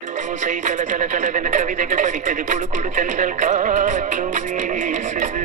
ஓசை கல கல கலவென கவிதைகள் படிக்குது குடு குடு தென்றல் காற்றும் வீசுது.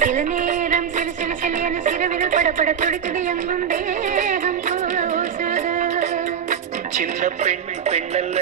சில நேரம் சிறு சிறு என சிறுவிரல் படபட துடிக்குது எங்கும் தேகம் சின்ன பெண் பெண்ணல்ல.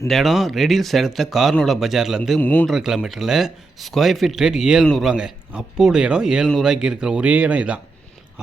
இந்த இடம் ரெடில்ஸ் எடுத்த கார்னோட பஜார்லேருந்து மூன்றரை கிலோமீட்டரில் ஸ்கொயர் ஃபீட் ரேட் ஏழ்நூறுவாங்க. அப்போட இடம் ஏழ்நூறுவாய்க்கு இருக்கிற ஒரே இடம் இதான்.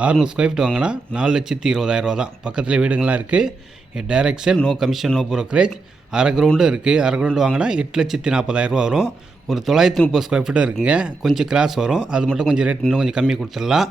ஆறுநூறு ஸ்கொயர் ஃபீட் வாங்கினா நாலு லட்சத்தி இருபதாயிரரூவா தான். பக்கத்தில் வீடுங்களாம் இருக்குது direct sale no commission no brokerage அரை கிரவுண்டும் இருக்குது அரை கிரவுண்டு வாங்கினா எட்டு லட்சத்தி நாற்பதாயிரரூவா வரும். ஒரு தொள்ளாயிரத்தி முப்பது ஸ்கொயர் ஃபீட்டும் இருக்குங்க. கொஞ்சம் கிராஸ் வரும். அது மட்டும் கொஞ்சம் ரேட் இன்னும் கொஞ்சம் கம்மி கொடுத்துடலாம்.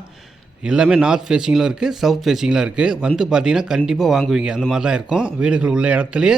எல்லாமே நார்த் ஃபேஸிங்கில் இருக்குது சவுத் ஃபேஸிங்கில் இருக்குது வந்து பார்த்தீங்கன்னா கண்டிப்பாக வாங்குவீங்க. அந்த மாதிரி தான் இருக்கும். வீடுகள் உள்ள இடத்துலையே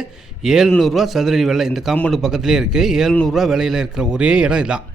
ஏழ்நூறுரூவா சதுரடி விலை இந்த காம்பவுண்டு பக்கத்துலேயே இருக்குது ஏழ்நூறுரூவா விலையில் இருக்கிற ஒரே இடம் இதான்.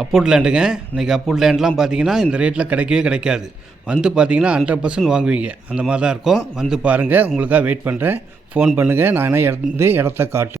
அப்வுட் லேண்டுங்க இன்றைக்கி அப்வுட் லேண்ட்லாம் பார்த்தீங்கன்னா இந்த ரேட்டில் கிடைக்கவே கிடைக்காது. வந்து பார்த்தீங்கன்னா ஹண்ட்ரட் பர்சன்ட் வாங்குவீங்க. அந்த மாதிரி தான் இருக்கும். வந்து பாருங்கள் உங்களுக்காக வெயிட் பண்ணுறேன் ஃபோன் பண்ணுங்கள் நான் இருந்து இடத்த காட்டு